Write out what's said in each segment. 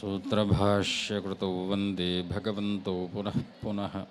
सूत्रभाष्यकृतौ वंदे भगवन्तौ पुनः पुनः।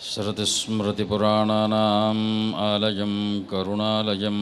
श्रुतिस्मृतिपुराणानाम् आलयं करुणालयं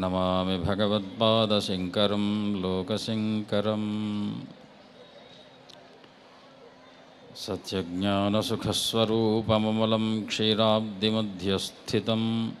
नमामि भगवत्पादशङ्करं लोकशङ्करम्। सत्यज्ञानसुखस्वरूपममलं क्षीराब्धिमध्यस्थितम्।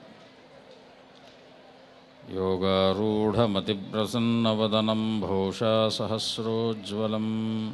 योगारूढमतिप्रसन्नवदनं भूषासहस्रोज्ज्वलम्।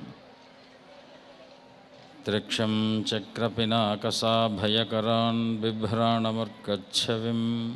त्रिक्षं चक्रपिनाकसाभयकरान् बिभ्राणमर्कच्छविं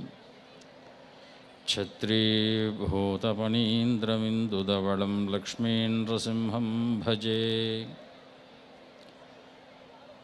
छत्रीभूतपणीन्द्रमिन्दुदवलं लक्ष्मीन्द्रसिंहं भजे।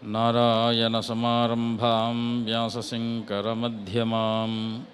नारायण नारायणसमारम्भां व्यासशङ्करमध्यमाम्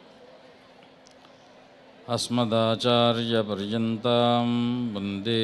अस्मदाचार्यपर्यन्तां वन्दे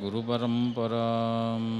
गुरुपरम्पराम्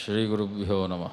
శ్రీగురుభ్యో నమ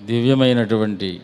దివ్యమైనటువంటి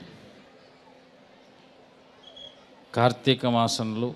కార్తీక మాసంలో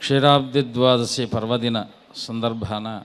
క్షీరాబ్ది ద్వాదశి పర్వదిన సందర్భాన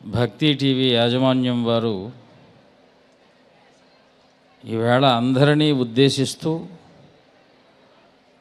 భక్తి టీవీ యాజమాన్యం వారు ఈవేళ అందరినీ ఉద్దేశిస్తూ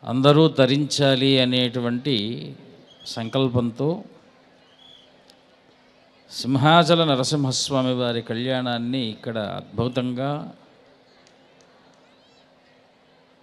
అందరూ తరించాలి అనేటువంటి సంకల్పంతో సింహాచల నరసింహస్వామి వారి కళ్యాణాన్ని ఇక్కడ అద్భుతంగా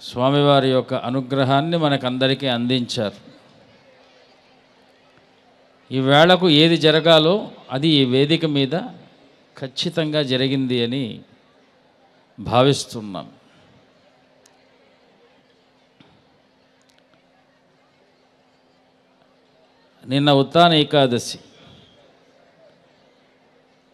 స్వామివారి యొక్క అనుగ్రహాన్ని మనకందరికీ అందించారు. ఈ వేళకు ఏది జరగాలో అది ఈ వేదిక మీద ఖచ్చితంగా జరిగింది అని భావిస్తున్నాను నిన్న ఉత్తాన ఏకాదశి.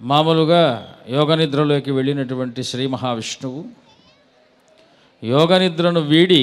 మామూలుగా యోగ నిద్రలోకి వెళ్ళినటువంటి శ్రీ మహావిష్ణువు యోగ నిద్రను వీడి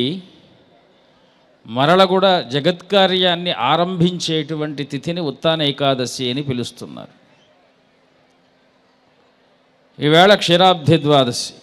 మరల కూడా జగత్కార్యాన్ని ఆరంభించేటువంటి తిథిని ఉత్తాన ఏకాదశి అని పిలుస్తున్నారు. ఈవేళ క్షీరాబ్ది ద్వాదశి.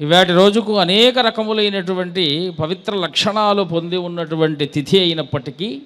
ఇవాటి రోజుకు అనేక రకములైనటువంటి పవిత్ర లక్షణాలు పొంది ఉన్నటువంటి తిథి అయినప్పటికీ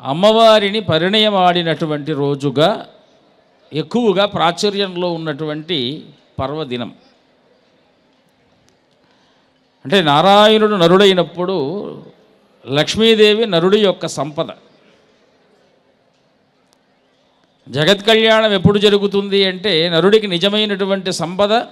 అమ్మవారిని పరిణయమాడినటువంటి రోజుగా ఎక్కువగా ప్రాచుర్యంలో ఉన్నటువంటి పర్వదినం. అంటే నారాయణుడు నరుడైనప్పుడు లక్ష్మీదేవి నరుడి యొక్క సంపద. జగత్ కళ్యాణం ఎప్పుడు జరుగుతుంది అంటే నరుడికి నిజమైనటువంటి సంపద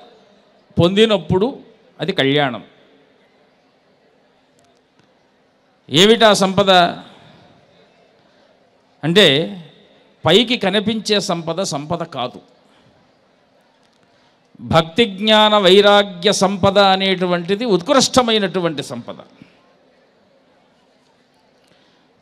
పొందినప్పుడు అది కళ్యాణం. ఏమిటా సంపద? అంటే పైకి కనిపించే సంపద సంపద కాదు. భక్తి జ్ఞాన వైరాగ్య సంపద అనేటువంటిది ఉత్కృష్టమైనటువంటి సంపద.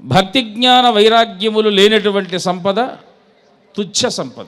భక్తి జ్ఞాన వైరాగ్యములు లేనటువంటి సంపద తుచ్చ సంపద.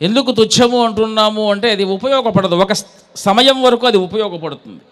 ఎందుకు తుచ్చము అంటున్నాము అంటే అది ఉపయోగపడదు. ఒక సమయం వరకు అది ఉపయోగపడుతుంది.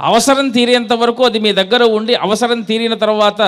అవసరం తీరేంత వరకు అది మీ దగ్గర ఉండి అవసరం తీరిన తర్వాత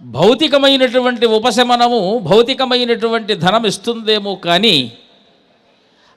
భౌతికమైనటువంటి ఉపశమనము భౌతికమైనటువంటి ధనం ఇస్తుందేమో కానీ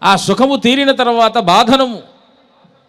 ఆ సుఖము తీరిన తర్వాత బాధను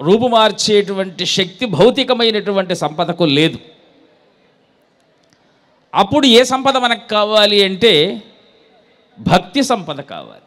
రూపుమార్చేటువంటి శక్తి భౌతికమైనటువంటి సంపదకు లేదు. అప్పుడు ఏ సంపద మనకు కావాలి అంటే భక్తి సంపద కావాలి.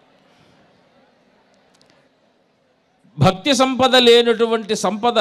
భక్తి సంపద లేనటువంటి సంపద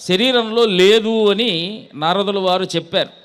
శరీరంలో లేదు అని నారదుల వారు చెప్పారు.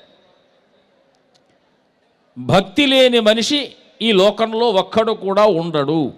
భక్తి లేని మనిషి ఈ లోకంలో ఒక్కడు కూడా ఉండడు.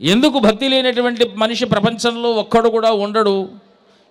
ఎందుకు భక్తి లేనటువంటి మనిషి ప్రపంచంలో ఒక్కడు కూడా ఉండడు?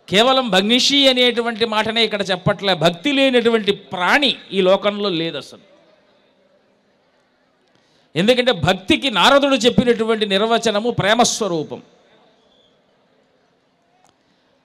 కేవలం భగ్నిషి అనేటువంటి మాటనే ఇక్కడ చెప్పట్లే. భక్తి లేనటువంటి ప్రాణి ఈ లోకంలో లేదు అసలు ఎందుకంటే భక్తికి నారదుడు చెప్పినటువంటి నిర్వచనము ప్రేమస్వరూపం.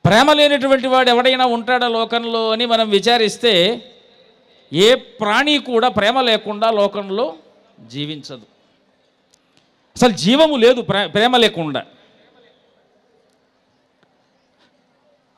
ప్రేమ లేనటువంటి వాడు ఎవడైనా ఉంటాడా లోకంలో అని మనం విచారిస్తే ఏ ప్రాణి కూడా ప్రేమ లేకుండా లోకంలో జీవించదు. అసలు జీవము లేదు ప్రేమ లేకుండా.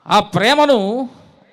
ఆ ప్రేమను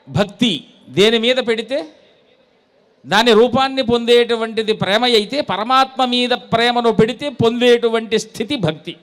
భక్తి దేని మీద పెడితే దాని రూపాన్ని పొందేటువంటిది ప్రేమ అయితే పరమాత్మ మీద ప్రేమను పెడితే పొందేటువంటి స్థితి భక్తి.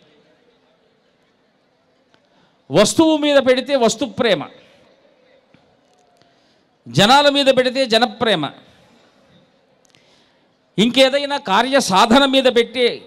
వస్తువు మీద పెడితే వస్తు ప్రేమ. జనాల మీద పెడితే జనప్రేమ. ఇంకేదైనా కార్య సాధన మీద పెట్టి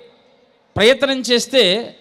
ప్రయత్నం చేస్తే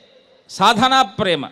సాధనా ప్రేమ.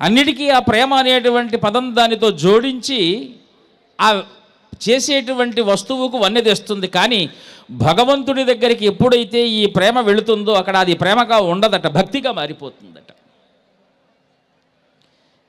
అన్నిటికీ ఆ ప్రేమ అనేటువంటి పదం దానితో జోడించి ఆ చేసేటువంటి వస్తువుకు వన్నె తెస్తుంది. కానీ భగవంతుడి దగ్గరికి ఎప్పుడైతే ఈ ప్రేమ వెళుతుందో అక్కడ అది ప్రేమగా ఉండదట భక్తిగా మారిపోతుందట.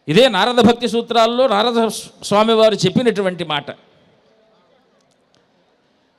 ఇదే నారద భక్తి సూత్రాల్లో నారద స్వామివారు చెప్పినటువంటి మాట.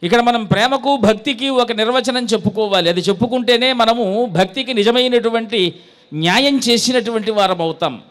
ఇక్కడ మనం ప్రేమకు భక్తికి ఒక నిర్వచనం చెప్పుకోవాలి. అది చెప్పుకుంటేనే మనము భక్తికి నిజమైనటువంటి న్యాయం చేసినటువంటి వారం అవుతాం.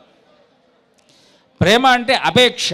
ప్రేమ అంటే అపేక్ష.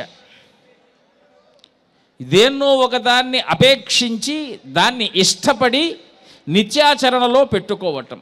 దేన్నో ఒకదాన్ని అపేక్షించి దాన్ని ఇష్టపడి నిత్యాచరణలో పెట్టుకోవటం.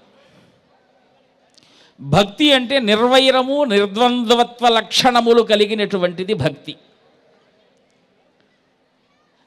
భక్తి అంటే నిర్వైరము నిర్ద్వంద్వత్వ లక్షణములు కలిగినటువంటిది భక్తి.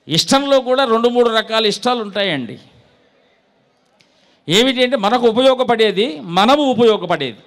ఇష్టంలో కూడా రెండు మూడు రకాల ఇష్టాలు ఉంటాయండి. ఏమిటి అంటే మనకు ఉపయోగపడేది మనము ఉపయోగపడేది.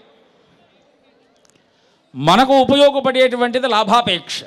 మనకు ఉపయోగపడేటువంటిది లాభాపేక్ష.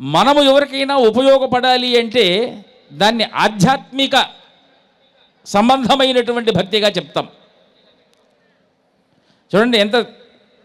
మనము ఎవరికైనా ఉపయోగపడాలి అంటే దాన్ని ఆధ్యాత్మిక సంబంధమైనటువంటి భక్తిగా చెప్తాం. చూడండి ఎంత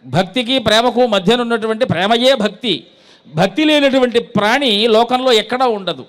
భక్తికి ప్రేమకు మధ్యన ఉన్నటువంటి ప్రేమయే భక్తి. భక్తి లేనటువంటి ప్రాణి లోకంలో ఎక్కడా ఉండదు.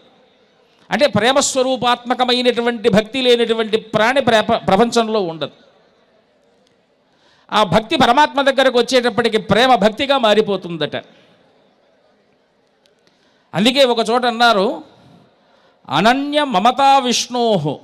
అంటే ప్రేమస్వరూపాత్మకమైనటువంటి భక్తి లేనటువంటి ప్రాణి ప్రేప ప్రపంచంలో ఉండదు. ఆ భక్తి పరమాత్మ దగ్గరకు వచ్చేటప్పటికి ప్రేమ భక్తిగా మారిపోతుందట. అందుకే ఒక చోట అన్నారు అనన్య మమతా విష్ణోహో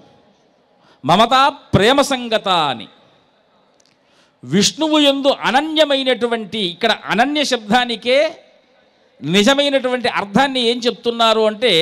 మమతా ప్రేమ సంగత అని విష్ణువు ఎందు అనన్యమైనటువంటి ఇక్కడ అనన్య శబ్దానికే నిజమైనటువంటి అర్థాన్ని ఏం చెప్తున్నారు అంటే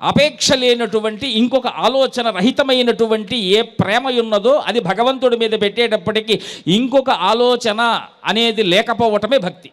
అపేక్ష లేనటువంటి ఇంకొక ఆలోచన రహితమైనటువంటి ఏ ప్రేమ ఉన్నదో అది భగవంతుడి మీద పెట్టేటప్పటికీ ఇంకొక ఆలోచన అనేది లేకపోవటమే భక్తి.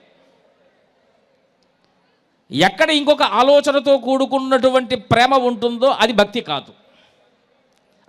ఎక్కడ ఇంకొక ఆలోచనతో కూడుకున్నటువంటి ప్రేమ ఉంటుందో అది భక్తి కాదు.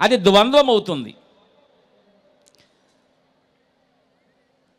అది ద్వంద్వం అవుతుంది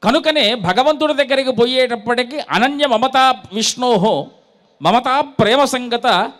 కనుకనే భగవంతుడి దగ్గరికి పోయేటప్పటికి అనన్య మమతా విష్ణోహో మమతా ప్రేమ సంగత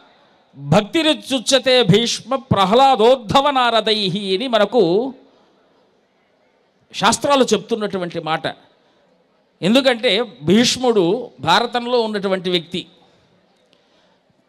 భక్తిరుచుచ్చతే భీష్మ ప్రహ్లాదోద్ధవ నారదైహి అని మనకు శాస్త్రాలు చెప్తున్నటువంటి మాట. ఎందుకంటే భీష్ముడు భారతంలో ఉన్నటువంటి వ్యక్తి.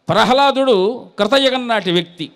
ప్రహ్లాదుడు కృతయుగం నాటి వ్యక్తి.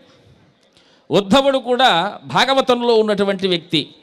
ఉద్ధవుడు కూడా భాగవతంలో ఉన్నటువంటి వ్యక్తి.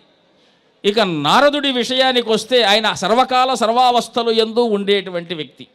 ఇక నారదుడి విషయానికి వస్తే ఆయన సర్వకాల సర్వావస్థలు ఎందు ఉండేటువంటి వ్యక్తి.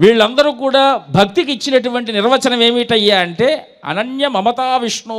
వీళ్ళందరూ కూడా భక్తికి ఇచ్చినటువంటి నిర్వచనం ఏమిటయ్యా అంటే అనన్య మమతా విష్ణో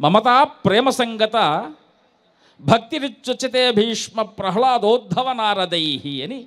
మమతా ప్రేమ సంగత భక్తిరిచ్యుచ్చతే భీష్మ ప్రహ్లాదోద్ధవ నారదై అని.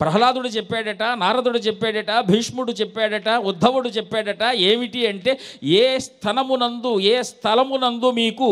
ప్రహ్లాదుడు చెప్పాడట నారదుడు చెప్పాడట భీష్ముడు చెప్పాడట ఉద్ధవుడు చెప్పాడట ఏమిటి అంటే ఏ స్థనమునందు ఏ స్థలమునందు మీకు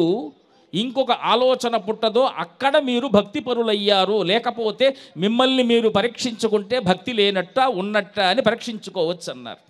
ఇంకొక ఆలోచన పుట్టదో అక్కడ మీరు భక్తి పరులయ్యారు లేకపోతే మిమ్మల్ని మీరు పరీక్షించుకుంటే భక్తి లేనట్ట ఉన్నట్ట అని పరీక్షించుకోవచ్చు అన్నారు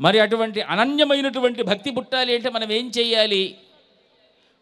మరి అటువంటి అనన్యమైనటువంటి భక్తి పుట్టాలి అంటే మనం ఏం చేయాలి?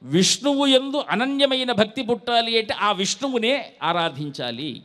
విష్ణువు ఎందు అనన్యమైన భక్తి పుట్టాలి అంటే ఆ విష్ణువునే ఆరాధించాలి.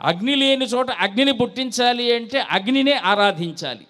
అగ్ని లేని చోట అగ్నిని పుట్టించాలి అంటే అగ్నినే ఆరాధించాలి.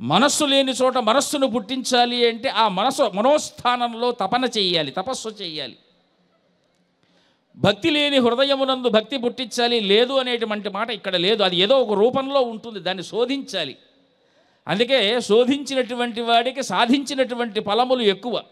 మనస్సు లేని చోట మనస్సును పుట్టించాలి అంటే ఆ మనసు మనోస్థానంలో తపన చేయాలి తపస్సు చేయాలి. భక్తి లేని హృదయమునందు భక్తి పుట్టించాలి లేదు అనేటువంటి మాట ఇక్కడ లేదు. అది ఏదో ఒక రూపంలో ఉంటుంది దాన్ని శోధించాలి. అందుకే శోధించినటువంటి వాడికి సాధించినటువంటి ఫలములు ఎక్కువ.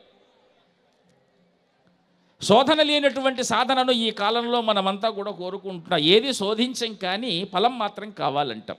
శోధన లేనటువంటి సాధనను ఈ కాలంలో మనమంతా కూడా కోరుకుంటున్నాం. ఏది శోధించం కానీ ఫలం మాత్రం కావాలంటాం.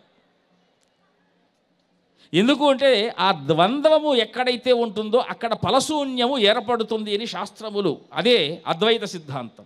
ఎందుకు అంటే ఆ ద్వంద్వము ఎక్కడైతే ఉంటుందో అక్కడ ఫలశూన్యము ఏర్పడుతుంది అని శాస్త్రములు. అదే అద్వైత సిద్ధాంతం.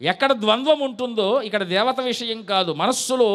ఎక్కడ ద్వంద్వం ఉంటుందో ఇక్కడ దేవత విషయం కాదు మనస్సులో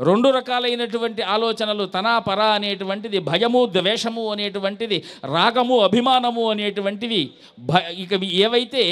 రెండు రకాలైనటువంటి ఆలోచనలు తనా పర అనేటువంటిది భయము ద్వేషము అనేటువంటిది రాగము అభిమానము అనేటువంటివి భ ఇక ఏవైతే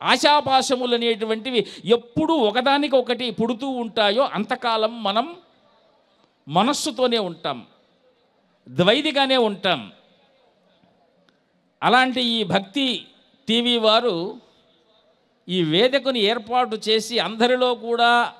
ఆశాపాశములు అనేటువంటివి ఎప్పుడు ఒకదానికి ఒకటి పుడుతూ ఉంటాయో అంతకాలం మనం మనస్సుతోనే ఉంటాం. ద్వైదిగానే ఉంటాం. అలాంటి ఈ భక్తి టీవీ వారు ఈ వేదికను ఏర్పాటు చేసి అందరిలో కూడా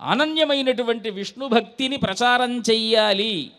అనన్యమైనటువంటి విష్ణు భక్తిని ప్రచారం చెయ్యాలి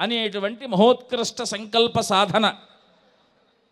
అనేటువంటి మహోత్కృష్ట సంకల్ప సాధన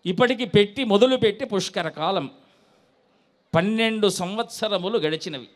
ఇప్పటికి పెట్టి మొదలుపెట్టి పుష్కర కాలం. పన్నెండు సంవత్సరములు గడిచినవి.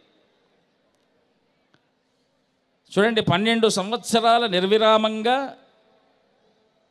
చూడండి పన్నెండు సంవత్సరాల నిర్విరామంగా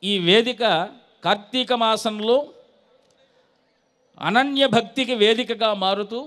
ఈ వేదిక కార్తీక మాసంలో అనన్య భక్తికి వేదికగా మారుతూ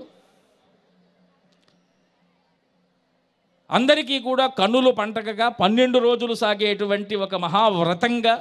అందరికీ కూడా కన్నులు పంటకగా పన్నెండు రోజులు సాగేటువంటి ఒక మహావ్రతంగా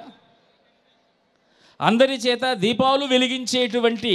అందరి చేత దీపాలు వెలిగించేటువంటి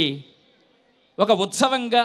ఒక ఉత్సవంగా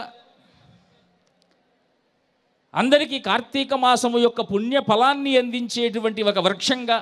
అందరికీ కార్తీక మాసము యొక్క పుణ్య ఫలాన్ని అందించేటువంటి ఒక వృక్షంగా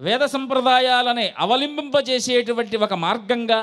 వేద సంప్రదాయాలనే అవలింబింపజేసేటువంటి ఒక మార్గంగా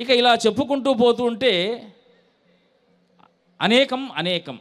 ఇక ఇలా చెప్పుకుంటూ పోతూ ఉంటే అనేకం అనేకం.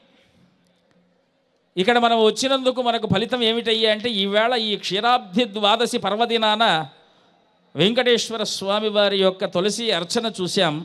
ఇక్కడ మనం వచ్చినందుకు మనకు ఫలితం ఏమిటయ్యా అంటే ఈవేళ ఈ క్షీరాబ్ది ద్వాదశి పర్వదినాన వెంకటేశ్వర స్వామి వారి యొక్క తులసి అర్చన చూశాం.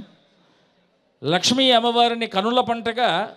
లక్ష్మీ అమ్మవారిని కనుల పంటగా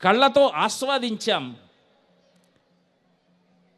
కళ్ళతో ఆస్వాదించాం.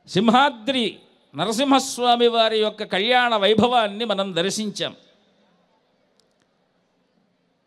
సింహాద్రి నరసింహస్వామి వారి యొక్క కళ్యాణ వైభవాన్ని మనం దర్శించాం.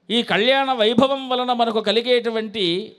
ఈ కళ్యాణ వైభవం వలన మనకు కలిగేటువంటి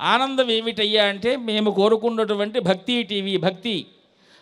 ఆనందం ఏమిటయ్యా అంటే మేము కోరుకున్నటువంటి భక్తి టీవీ భక్తి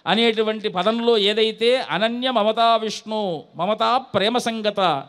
అనేటువంటి పదంలో ఏదైతే అనన్య మమతా విష్ణు మమతా ప్రేమ సంగత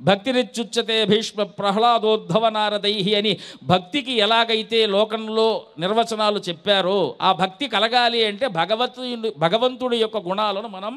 భక్తిరిచ్చుచ్చతే భీష్మ ప్రహ్లాదోద్ధవ నారదై అని భక్తికి ఎలాగైతే లోకంలో నిర్వచనాలు చెప్పారో ఆ భక్తి కలగాలి అంటే భగవతు భగవంతుడి యొక్క గుణాలను మనం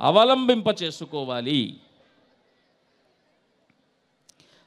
అవలంబింప చేసుకోవాలి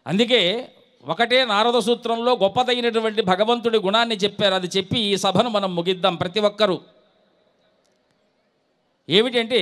అందుకే ఒకటే నారద సూత్రంలో గొప్పదైనటువంటి భగవంతుడి గుణాన్ని చెప్పారు. అది చెప్పి ఈ సభను మనం ముగిద్దాం ప్రతి ఒక్కరూ. ఏమిటంటే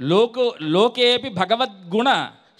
లోక లోకేపి భగవద్గుణ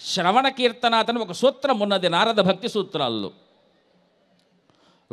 శ్రవణ కీర్తన అతను ఒక సూత్రం ఉన్నది నారద భక్తి సూత్రాల్లో.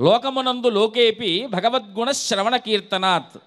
లోకమునందు లోకేపి భగవద్గుణ శ్రవణ కీర్తనాత్.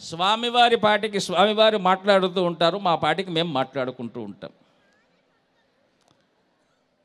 స్వామివారి పాటికి స్వామివారు మాట్లాడుతూ ఉంటారు మా పాటికి మేము మాట్లాడుకుంటూ ఉంటాం.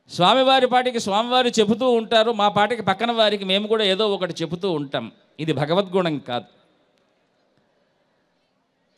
స్వామివారి పాటికి స్వామివారు చెబుతూ ఉంటారు మా పాటికి పక్కన వారికి మేము కూడా ఏదో ఒకటి చెబుతూ ఉంటాం. ఇది భగవద్గుణం కాదు.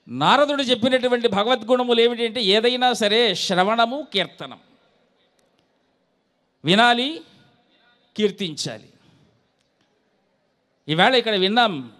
నారదుడు చెప్పినటువంటి భగవద్గుణములు ఏమిటంటే ఏదైనా సరే శ్రవణము కీర్తనం. వినాలి కీర్తించాలి. ఈవేళ ఇక్కడ విన్నాం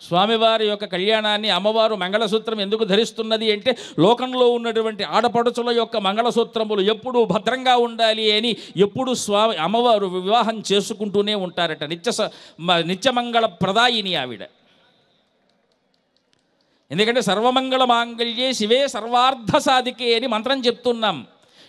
స్వామివారి యొక్క కళ్యాణాన్ని అమ్మవారు మంగళసూత్రం ఎందుకు ధరిస్తున్నది అంటే లోకంలో ఉన్నటువంటి ఆడపడుచుల యొక్క మంగళసూత్రములు ఎప్పుడూ భద్రంగా ఉండాలి అని ఎప్పుడు స్వామి అమ్మవారు వివాహం చేసుకుంటూనే ఉంటారట. నిత్య స- మ- నిత్యమంగళ ప్రదాయిని ఆవిడ. ఎందుకంటే సర్వమంగళ మాంగళ్యే శివే సర్వార్థ సాధికే అని మంత్రం చెప్తున్నాం.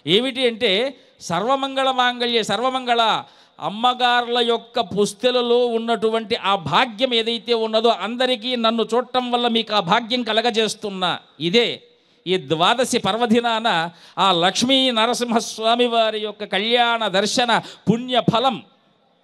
ఏమిటి అంటే సర్వమంగళ మాంగళ్యే సర్వమంగళ అమ్మగారుల యొక్క పుస్తెలలో ఉన్నటువంటి ఆ భాగ్యం ఏదైతే ఉన్నదో అందరికీ నన్ను చూడటం వల్ల మీకు ఆ భాగ్యం కలగజేస్తున్నా ఇదే. ఈ ద్వాదశి పర్వదినాన ఆ లక్ష్మీ నరసింహస్వామి వారి యొక్క కళ్యాణ దర్శన పుణ్యఫలం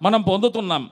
మనం పొందుతున్నాం.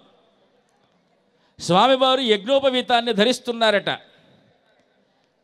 స్వామివారు యజ్ఞోపవీతాన్ని ధరిస్తున్నారట.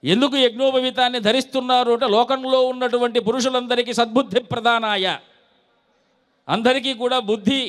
ఎందుకు యజ్ఞోపవీతాన్ని ధరిస్తున్నారు అంటే లోకంలో ఉన్నటువంటి పురుషులందరికీ సద్బుద్ధి ప్రధానాయ. అందరికీ కూడా బుద్ధి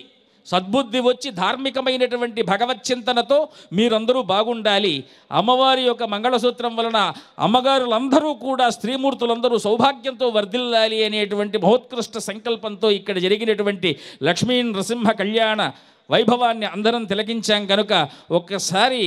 సద్బుద్ధి వచ్చి ధార్మికమైనటువంటి భగవత్ చింతనతో మీరందరూ బాగుండాలి. అమ్మవారి యొక్క మంగళసూత్రం వలన అమ్మగారులందరూ కూడా స్త్రీమూర్తులందరూ సౌభాగ్యంతో వర్ధిల్లాలి అనేటువంటి మహోత్కృష్ట సంకల్పంతో ఇక్కడ జరిగినటువంటి లక్ష్మీ నృసింహ కళ్యాణ వైభవాన్ని అందరం తిలకించాం కనుక ఒక్కసారి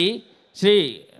శ్రీ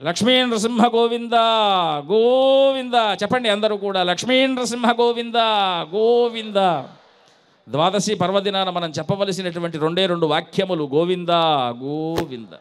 లక్ష్మీ నృసింహ గోవింద. గోవింద చెప్పండి అందరూ కూడా లక్ష్మీ నృసింహ గోవింద. గోవింద ద్వాదశి పర్వదినాన మనం చెప్పవలసినటువంటి రెండే రెండు వాక్యములు గోవింద గోవింద.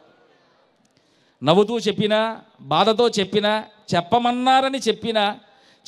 నవ్వుతూ చెప్పినా బాధతో చెప్పినా చెప్పమన్నారని చెప్పినా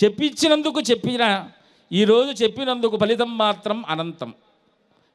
చెప్పించినందుకు చెప్పినా ఈరోజు చెప్పినందుకు ఫలితం మాత్రం అనంతం.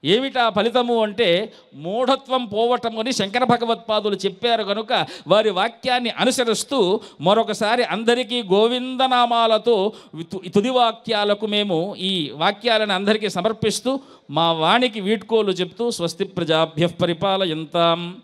ఏమిటా ఫలితము అంటే మూఢత్వం పోవటం అని శంకర భగవత్పాదులు చెప్పారు కనుక వారి వాక్యాన్ని అనుసరిస్తూ మరొకసారి అందరికీ గోవిందనామాలతో తుదివాక్యాలకు తుది వాక్యాలకు మేము ఈ వాక్యాలను అందరికీ సమర్పిస్తూ మా వాణికి వీడ్కోలు చెప్తూ స్వస్తి ప్రజాభ్య పరిపాలయంతాం.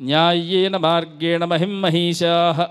న్యాయేన మార్గేణ మహిం మహిషా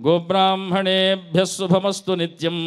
గోబ్రాహ్మణేభ్య శుభమస్తు నిత్యం.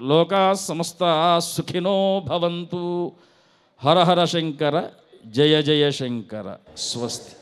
లోకా సమస్త సుఖినో భవంతు. హర హర శంకర జయ జయ శంకర స్వస్తి